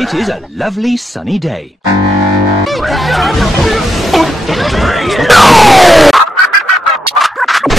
It is a lovely sunny day. No!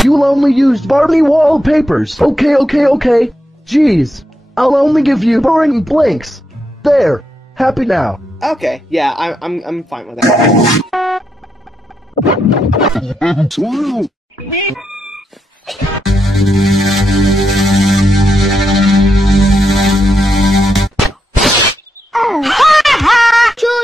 You only used Barbie wallpapers. Okay, okay, okay. Jeez. I'll only give you boring blinks. There. Happy now. Okay, yeah, I, I'm, I'm fine with that.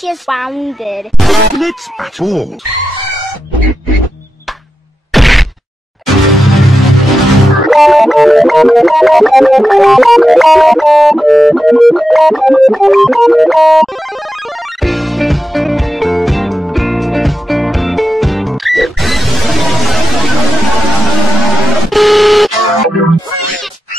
George is founded. Let's battle.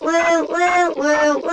Woo, woo, woo, woo.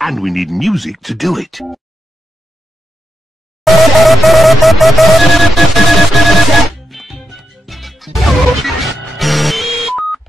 And we need music to do it.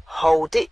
Hold it.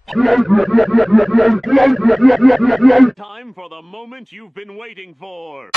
Time for the moment you've been waiting for.